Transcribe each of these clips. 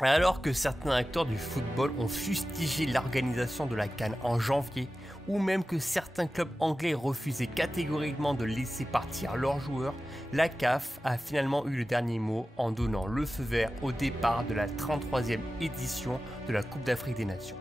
Alors que certains acteurs du football ont fustigé l'organisation de la Cannes en janvier, ou même que certains clubs anglais refusaient catégoriquement de laisser partir leurs joueurs, la CAF a finalement eu le dernier mot en donnant le feu vert au départ de la 33e édition de la Coupe d'Afrique des Nations.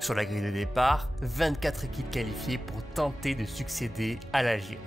Sur la grille de départ, 24 équipes qualifiées pour tenter de succéder à l'Algérie.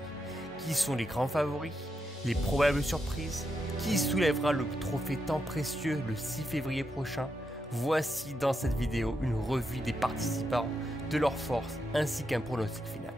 Qui sont les grands favoris? Les probables surprises Qui soulèvera le trophée tant précieux le 6 février prochain? Voici dans cette vidéo une revue des participants, de leurs forces ainsi qu'un pronostic final.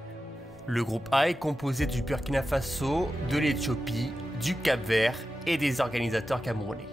Le groupe A est composé du Burkina Faso, de l'Éthiopie, du Cap Vert et des organisateurs camerounais.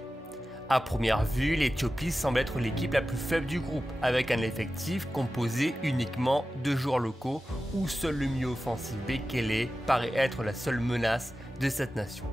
A première vue, l'Éthiopie semble être l'équipe la plus faible du groupe, avec un effectif composé uniquement de joueurs locaux où seul le milieu offensif Bekele paraît être la seule menace de cette nation.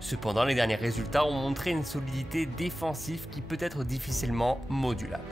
Cependant, les derniers résultats ont montré une solidité défensive qui peut être difficilement modulable.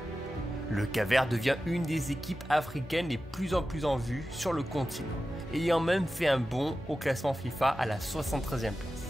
Le Caver devient une des équipes africaines les plus en plus en vue sur le continent, ayant même fait un bond au classement FIFA à la 73e place.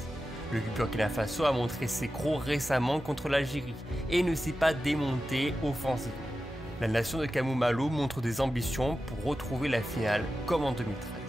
Le Burkina Faso a montré ses crocs récemment contre l'Algérie et ne s'est pas démonté offensivement. La nation de Kamumalo montre des ambitions pour retrouver la finale comme en 2013.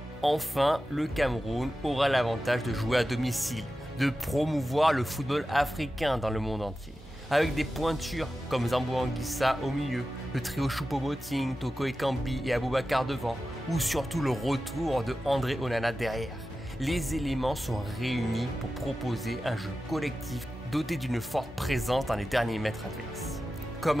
Enfin, le Cameroun aura l'avantage de jouer à domicile, de promouvoir le football africain dans le monde entier. Avec des pointures comme Zambo Anguissa au milieu, le trio Choupo-Moting, Toko Ekambi et Aboubakar devant, ou surtout le retour de André Onana derrière les éléments sont réunis pour proposer un jeu collectif doté d'une forte présence dans les derniers mètres adverses. Comme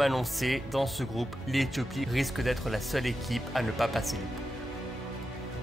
annoncé, dans ce groupe, l'Éthiopie risque d'être la seule équipe à ne pas passer les poules.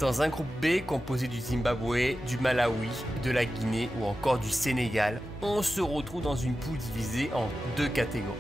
Dans un groupe B composé du Zimbabwe, du Malawi, de la Guinée ou encore du Sénégal, on se retrouve dans une poule divisée en deux catégories.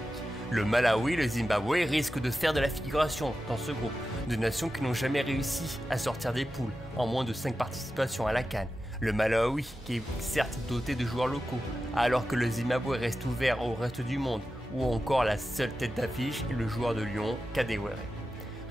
Le Malawi et le Zimbabwe risquent de faire de la figuration dans ce groupe, de nations qui n'ont jamais réussi à sortir des poules en moins de 5 participations à la Cannes. Le Malawi, qui est certes doté de joueurs locaux, alors que le Zimbabwe reste ouvert au reste du monde, ou encore la seule tête d'affiche est le joueur de Lyon, Kadewere.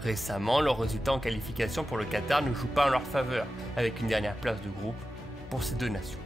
Récemment, leurs résultats en qualification pour le Qatar ne jouent pas en leur faveur, avec une dernière place de groupe pour ces deux nations.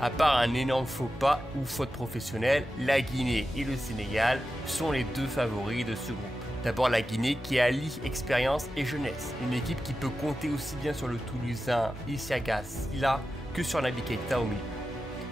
À part un énorme faux pas ou faute professionnelle, la Guinée et le Sénégal sont les deux favoris de ce groupe. D'abord la Guinée qui allie expérience et jeunesse, une équipe qui peut compter aussi bien sur le Toulousain Isiaga Silla que sur Nabi Keita au milieu.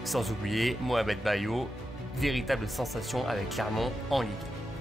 Sans oublier Mohamed Bayo, véritable sensation avec Clermont en Ligue.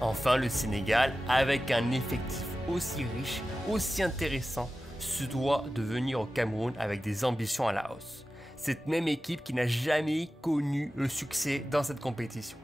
Enfin le Sénégal, avec un effectif aussi riche, aussi intéressant, se doit de venir au Cameroun avec des ambitions à la hausse. Cette même équipe qui n'a jamais connu le succès dans cette compétition.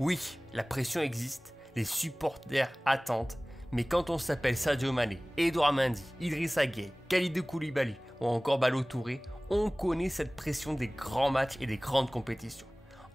Oui, la pression existe, les supporters attendent. Mais quand on s'appelle Sadio Mané, Edouard Mendy, Idrissa Gueye, Khalid Koulibaly ou encore Balo Touré, on connaît cette pression des grands matchs et des grandes compétitions.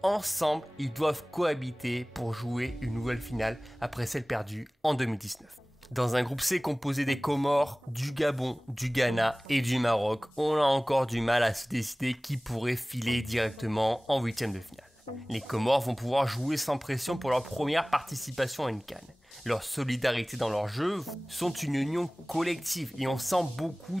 Ensemble, ils doivent cohabiter pour jouer une nouvelle finale après celle perdue en 2019. Dans un groupe C composé des Comores, du Gabon, du Ghana et du Maroc, on a encore du mal à se décider qui pourrait filer directement en huitième de finale. Les Comores vont pouvoir jouer sans pression pour leur première participation à une canne. Leur solidarité dans leur jeu sont une union collective et on sent beaucoup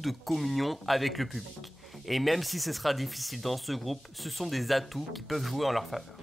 de communion avec le public. Et même si ce sera difficile dans ce groupe, ce sont des atouts qui peuvent jouer en leur faveur.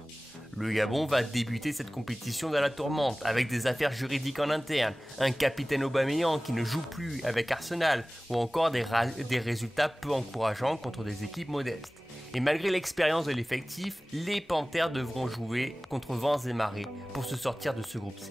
Le Gabon va débuter cette compétition dans la tourmente avec des affaires juridiques en interne, un capitaine Aubameyang qui ne joue plus avec Arsenal ou encore des, résultats peu encourageants contre des équipes modestes. Et malgré l'expérience de l'effectif, les Panthères devront jouer contre vents et marées pour se sortir de ce groupe C.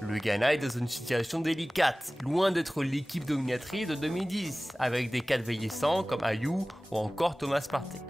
Le Ghana est dans une situation délicate, loin d'être l'équipe dominatrice de 2010, avec des cas vieillissants comme Ayou ou encore Thomas Partey.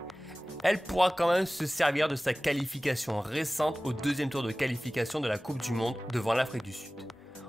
Elle pourra quand même se servir de sa qualification récente au deuxième tour de qualification de la Coupe du Monde devant l'Afrique du Sud.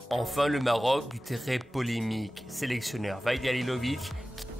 Enfin, le Maroc, du très polémique sélectionneur Vaidi Alilovic,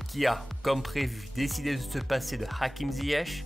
qui a, comme prévu, décidé de se passer de Hakim Ziyech,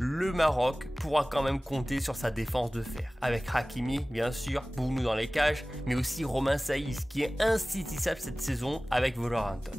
le Maroc pourra quand même compter sur sa défense de fer. Avec Hakimi, bien sûr, Bounou dans les cages, mais aussi Romain Saïs qui est insaisissable cette saison avec Wolverhampton.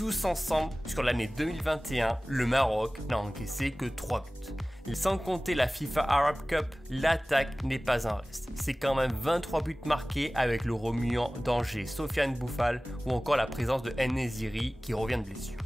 Tous ensemble, sur l'année 2021, le Maroc n'a encaissé que 3 buts. Sans compter la FIFA Arab Cup, l'attaque n'est pas un reste. C'est quand même 23 buts marqués avec le remuant danger Sofiane Bouffal ou encore la présence de Nesiri qui revient de blessure.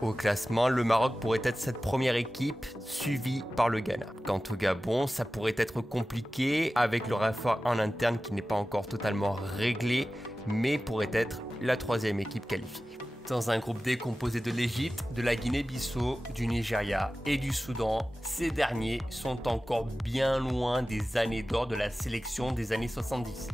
Au classement, le Maroc pourrait être cette première équipe suivie par le Ghana. Quant au Gabon, ça pourrait être compliqué avec le renfort en interne qui n'est pas encore totalement réglé, mais pourrait être la troisième équipe qualifiée. Dans un groupe D composé de l'Égypte, de la Guinée-Bissau, du Nigeria et du Soudan, ces derniers sont encore bien loin des années d'or de la sélection des années 70.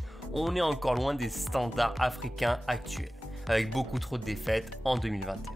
On est encore loin des standards africains actuels, avec beaucoup trop de défaites en 2021.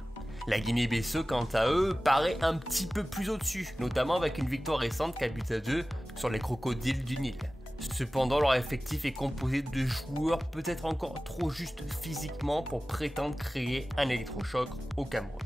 La Guinée-Bissau, quant à eux, paraît un petit peu plus au-dessus, notamment avec une victoire récente 4 buts à 2 sur les crocodiles du Nil. Cependant, leur effectif est composé de joueurs peut-être encore trop justes physiquement pour prétendre créer un électrochoc au Cameroun.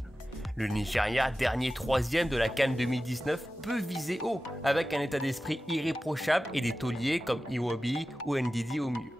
Le Nigeria, dernier troisième de la Cannes 2019, peut viser haut, avec un état d'esprit irréprochable et des tauliers comme Iwobi ou Ndidi au mieux.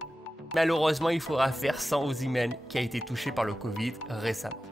Malheureusement, il faudra faire sans Ozymen qui a été touché par le Covid récemment.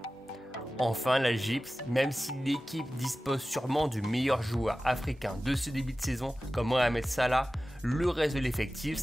Enfin, la Gypse, même si l'équipe dispose sûrement du meilleur joueur africain de ce début de saison, comme Mohamed Salah, le reste de l'effectif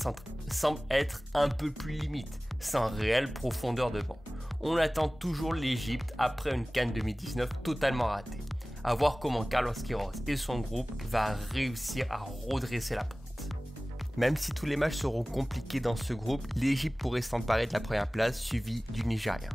semble être un peu plus limite, sans réelle profondeur de banc. On attend toujours l'Egypte après une Cannes 2019 totalement ratée. A voir comment Carlos Queiroz et son groupe va réussir à redresser la pente. Même si tous les matchs seront compliqués dans ce groupe, l'Egypte pourrait s'emparer de la première place suivie du Nigeria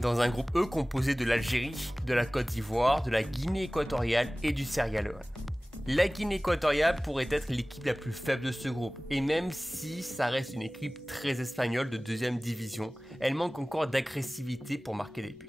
dans un groupe E composé de l'Algérie, de la Côte d'Ivoire, de la Guinée équatoriale et du Sierra Leone. La Guinée équatoriale pourrait être l'équipe la plus faible de ce groupe, et même si ça reste une équipe très espagnole de deuxième division, elle manque encore d'agressivité pour marquer des buts.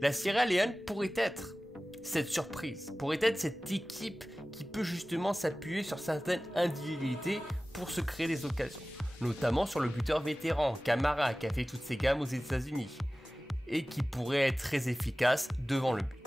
La Sierra Leone pourrait être cette surprise, pourrait être cette équipe qui peut justement s'appuyer sur certaines individualités pour se créer des occasions, notamment sur le buteur vétéran Camara qui a fait toutes ses gammes aux États-Unis, et qui pourrait être très efficace devant le but.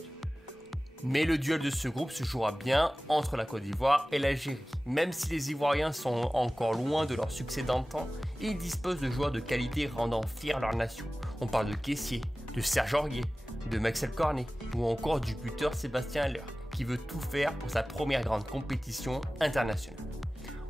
Mais le duel de ce groupe se jouera bien entre la Côte d'Ivoire et l'Algérie. Même si les Ivoiriens sont encore loin de leur succès d'antan, ils disposent de joueurs de qualité rendant fiers leur nation. On parle de Caissier, de Serge Aurier, de Maxel Cornet ou encore du buteur Sébastien Haller, qui veut tout faire pour sa première grande compétition internationale.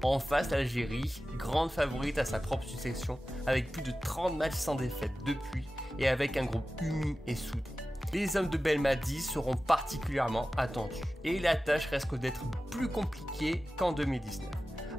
En face, l'Algérie, grande favorite à sa propre succession, avec plus de 30 matchs sans défaite depuis et avec un groupe uni et soudé. Les hommes de Belmadi seront particulièrement attendus et la tâche risque d'être plus compliquée qu'en 2019.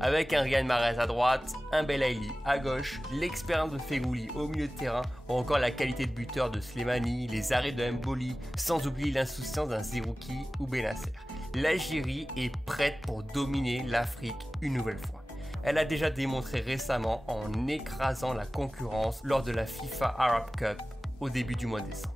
Avec un Ryan Marais à droite, un Belaïli à gauche, l'expérience de Fegouli au milieu de terrain ou encore la qualité de buteur de Slimani, les arrêts de Mboli, sans oublier l'insouciance d'un Zerouki ou Benasser. L'Algérie est prête pour dominer l'Afrique une nouvelle fois. Elle a déjà démontré récemment en écrasant la concurrence lors de la FIFA Arab Cup au début du mois de décembre.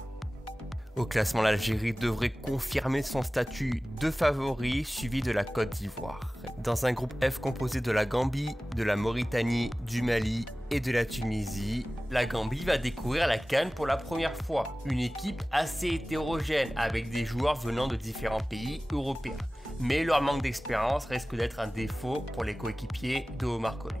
Au classement, l'Algérie devrait confirmer son statut de favori suivi de la Côte d'Ivoire. Dans un groupe F composé de la Gambie, de la Mauritanie, du Mali et de la Tunisie, la Gambie va découvrir la Cannes pour la première fois. Une équipe assez hétérogène avec des joueurs venant de différents pays européens mais leur manque d'expérience risque d'être un défaut pour les coéquipiers de Omar Colley.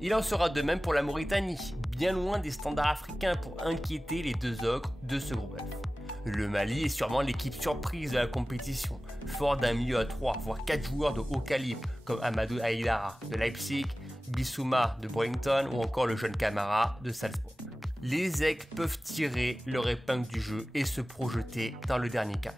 Il en sera de même pour la Mauritanie, bien loin des standards africains pour inquiéter les deux ogres de ce groupe F. Le Mali est sûrement l'équipe surprise de la compétition, fort d'un milieu à 3 voire 4 joueurs de haut calibre comme Amadou Aïdara de Leipzig, Bissouma de Brington ou encore le jeune Camara de Salzbourg. Les aigles peuvent tirer leur épingle du jeu et se projeter dans le dernier carré.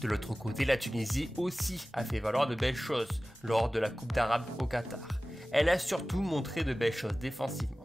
De l'autre côté, la Tunisie aussi a fait valoir de belles choses lors de la Coupe d'Arabe au Qatar. Elle a surtout montré de belles choses défensivement.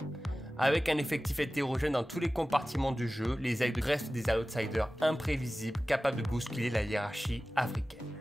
Avec un effectif hétérogène dans tous les compartiments du jeu, les Aigles restent des outsiders imprévisibles capables de bousculer la hiérarchie africaine.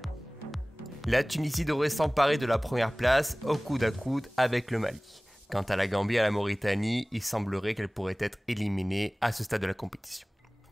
La Tunisie devrait s'emparer de la première place au coude à coude avec le Mali. Quant à la Gambie et à la Mauritanie, il semblerait qu'elle pourrait être éliminée à ce stade de la compétition.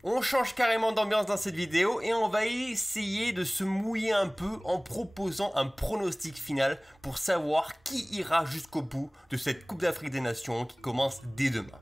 On change carrément d'ambiance dans cette vidéo et on va essayer de se mouiller un peu en proposant un pronostic final pour savoir qui ira jusqu'au bout de cette Coupe d'Afrique des Nations qui commence dès demain.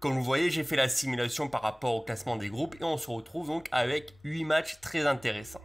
Comme vous voyez, j'ai fait la simulation par rapport au classement des groupes et on se retrouve donc avec 8 matchs très intéressants.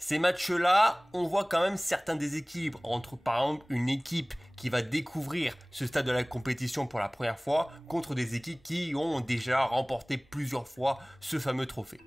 Ces matchs-là, on voit quand même certains déséquilibres entre par exemple une équipe qui va découvrir ce stade de la compétition pour la première fois contre des équipes qui ont déjà remporté plusieurs fois ce fameux trophée.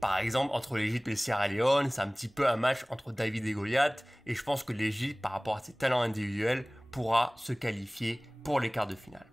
Par exemple, entre l'Égypte et Sierra Leone, c'est un petit peu un match entre David et Goliath, et je pense que l'Égypte, par rapport à ses talents individuels, pourra se qualifier pour les quarts de finale.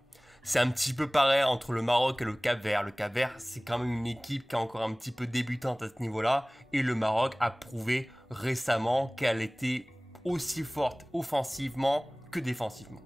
c'est un petit peu pareil entre le Maroc et le Cap Vert. Le Cap Vert, c'est quand même une équipe qui est encore un petit peu débutante à ce niveau-là. Et le Maroc a prouvé récemment qu'elle était aussi forte offensivement que défensivement.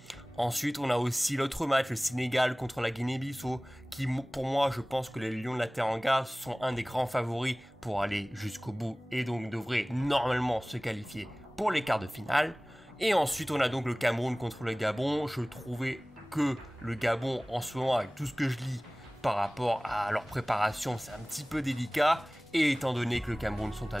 Ensuite, on a aussi l'autre match, le Sénégal contre la Guinée-Bissau, qui pour moi, je pense que les Lions de la Teranga sont un des grands favoris pour aller jusqu'au bout et donc devraient normalement se qualifier pour les quarts de finale. Et ensuite, on a donc le Cameroun contre le Gabon. Je trouvais que le Gabon, en ce moment, avec tout ce que je lis par rapport à leur préparation, c'est un petit peu délicat. Et étant donné que le Cameroun sont à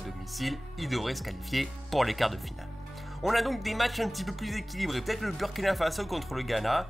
domicile, ils devraient se qualifier pour les quarts de finale. On a donc des matchs un petit peu plus équilibrés. Peut-être le Burkina Faso contre le Ghana.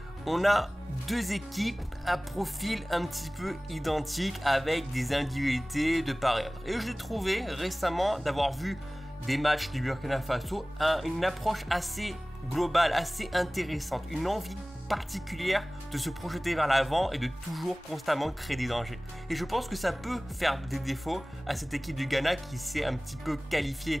On a deux équipes à profil un petit peu identique avec des individualités de part et Et je l'ai trouvé récemment d'avoir vu des matchs du Burkina Faso une approche assez globale, assez intéressante, une envie particulière de se projeter vers l'avant et de toujours constamment créer des dangers. Et je pense que ça peut faire des défauts à cette équipe du Ghana qui s'est un petit peu qualifiée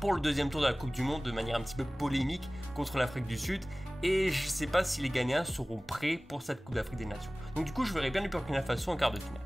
pour le deuxième tour de la Coupe du Monde de manière un petit peu polémique contre l'Afrique du Sud. Et je ne sais pas si les Ghanéens seront prêts pour cette Coupe d'Afrique des Nations. Donc du coup, je verrai bien le Burkina Faso en quart de finale.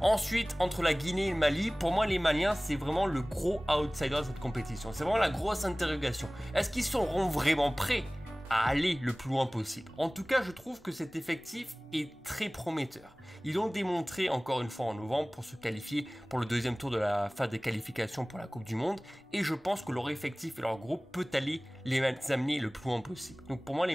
Ensuite, entre la Guinée et le Mali, pour moi, les Maliens, c'est vraiment le gros outsider de cette compétition. C'est vraiment la grosse interrogation. Est-ce qu'ils seront vraiment prêts à aller le plus loin possible. En tout cas, je trouve que cet effectif est très prometteur. Ils l'ont démontré encore une fois en novembre pour se qualifier pour le deuxième tour de la phase des qualifications pour la Coupe du Monde. Et je pense que leur effectif et leur groupe peut aller les amener le plus loin possible. Donc pour moi, les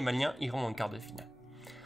Maliens iront en quart de finale.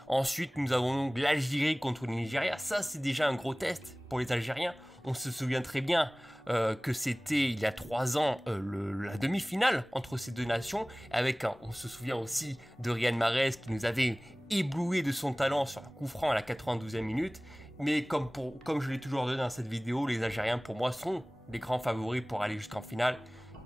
Ensuite, nous avons l'Algérie contre le Nigeria. Ça, c'est déjà un gros test pour les Algériens. On se souvient très bien euh, que c'était il y a trois ans euh, la demi-finale entre ces deux nations, avec, on se souvient aussi de Riyad Mahrez qui nous avait ébloui de son talent sur un coup franc à la 92e minute. Mais comme, pour, comme je l'ai toujours dit dans cette vidéo, les Algériens pour moi sont des grands favoris pour aller jusqu'en finale.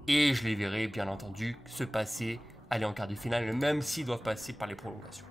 Et je les verrai bien entendu se passer, aller en quart de finale, même s'ils doivent passer par les prolongations.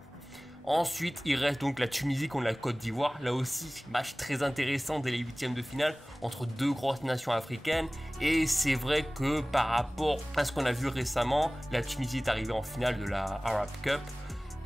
Ensuite, il reste donc la Tunisie contre la Côte d'Ivoire. Là aussi, match très intéressant dès les huitièmes de finale entre deux grosses nations africaines. Et c'est vrai que par rapport à ce qu'on a vu récemment, la Tunisie est arrivée en finale de la Arab Cup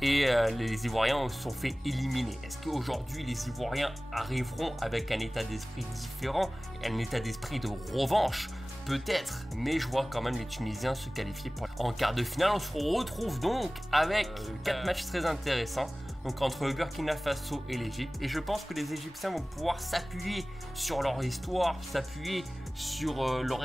et euh, les Ivoiriens se sont fait éliminer. Est-ce qu'aujourd'hui les Ivoiriens arriveront avec un état d'esprit différent, un état d'esprit de revanche? Peut-être, mais je vois quand même les Tunisiens se qualifier pour... en quart de finale. On se retrouve donc avec euh, quatre matchs très intéressants. Donc entre le Burkina Faso et l'Égypte. Et je pense que les Égyptiens vont pouvoir s'appuyer sur leur histoire, s'appuyer sur euh, leur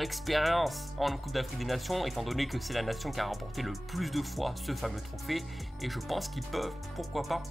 expérience en Coupe d'Afrique des Nations, étant donné que c'est la nation qui a remporté le plus de fois ce fameux trophée. Et je pense qu'ils peuvent, pourquoi pas,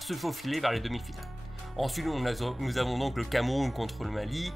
se faufiler vers les demi-finales. Ensuite, nous avons donc le Cameroun contre le Mali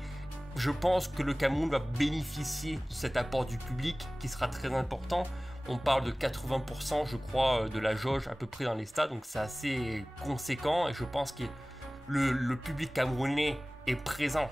je pense que le Cameroun va bénéficier de cet apport du public qui sera très important. On parle de 80% je crois euh, de la jauge à peu près dans les stades, donc c'est assez conséquent et je pense que le, public camerounais est présent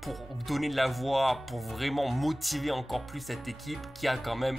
pour donner de la voix, pour vraiment motiver encore plus cette équipe qui a quand même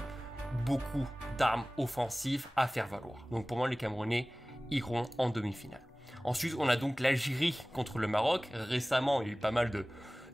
beaucoup d'armes offensives à faire valoir. Donc pour moi les Camerounais iront en demi-finale. Ensuite on a donc l'Algérie contre le Maroc. Récemment il y a eu pas mal de,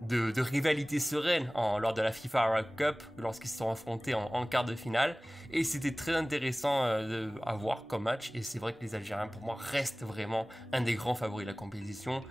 de, rivalité sereine lors de la FIFA Arab Cup lorsqu'ils se sont affrontés en, quart de finale. Et c'était très intéressant euh, à voir comme match. Et c'est vrai que les Algériens, pour moi, restent vraiment un des grands favoris de la compétition.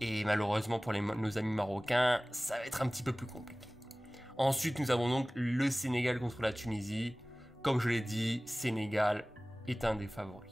Et malheureusement pour nos amis marocains, ça va être un petit peu plus compliqué. Ensuite, nous avons donc le Sénégal contre la Tunisie. Comme je l'ai dit, Sénégal est un des favoris.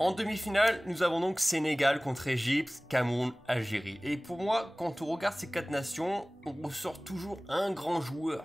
En demi-finale, nous avons donc Sénégal contre Égypte, Cameroun, Algérie. Et pour moi, quand on regarde ces quatre nations, on ressort toujours un grand joueur.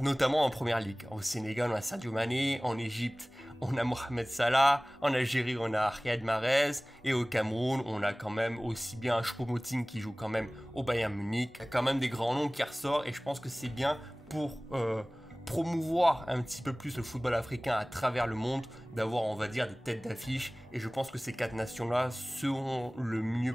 Notamment en première ligue. Au Sénégal, on a Sadio Mané. En Égypte, on a Mohamed Salah. En Algérie, on a Riyad Mahrez. Et au Cameroun, on a quand même aussi bien Choupo-Moting qui joue quand même au Bayern Munich. Il y a quand même des grands noms qui ressortent. Et je pense que c'est bien pour... Euh, promouvoir un petit peu plus le football africain à travers le monde, d'avoir, on va dire, des têtes d'affiche. Et je pense que ces quatre nations-là seront le mieux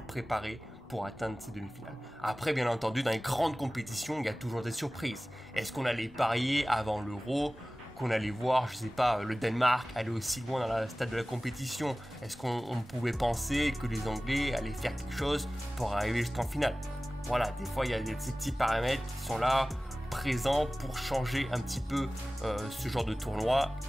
préparées pour atteindre ces demi-finales. Après, bien entendu, dans les grandes compétitions, il y a toujours des surprises. Est-ce qu'on allait parier avant l'Euro? Qu'on allait voir, je sais pas, le Danemark aller aussi loin dans la stade de la compétition? Est-ce qu'on pouvait penser que les Anglais allaient faire quelque chose pour arriver jusqu'en finale? Voilà, des fois il y a des, petits paramètres qui sont là présent pour changer un petit peu euh, ce genre de tournoi.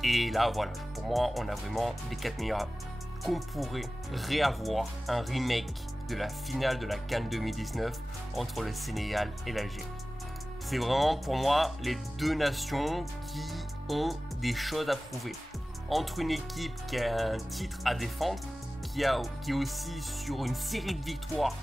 Et là, voilà, pour moi, on a vraiment les quatre meilleurs qu'on pourrait réavoir un remake de la finale de la Cannes 2019 entre le Sénégal et l'Algérie. C'est vraiment pour moi les deux nations qui ont des choses à prouver. Entre une équipe qui a un titre à défendre, qui, a, qui est aussi sur une série de victoires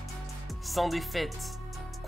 sans défaite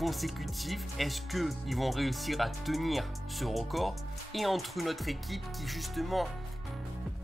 consécutives, est-ce qu'ils vont réussir à tenir ce record Et entre une autre équipe qui justement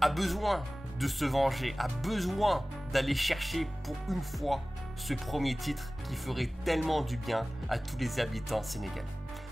a besoin de se venger, a besoin d'aller chercher pour une fois ce premier titre qui ferait tellement du bien à tous les habitants sénégalais.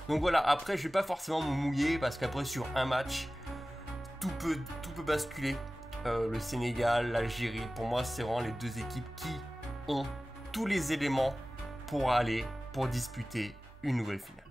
Donc voilà, après je vais pas forcément me mouiller parce qu'après sur un match, tout peut, tout peut basculer. Euh, le Sénégal, l'Algérie, pour moi c'est vraiment les deux équipes qui ont tous les éléments pour aller, pour disputer une nouvelle finale.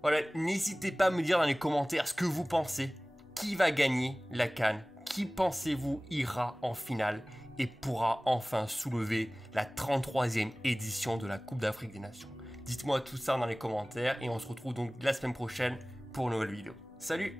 Voilà, n'hésitez pas à me dire dans les commentaires ce que vous pensez. Qui va gagner la Cannes? Qui pensez-vous ira en finale et pourra enfin soulever la 33e édition de la Coupe d'Afrique des Nations? Dites-moi tout ça dans les commentaires et on se retrouve donc la semaine prochaine pour une nouvelle vidéo. Salut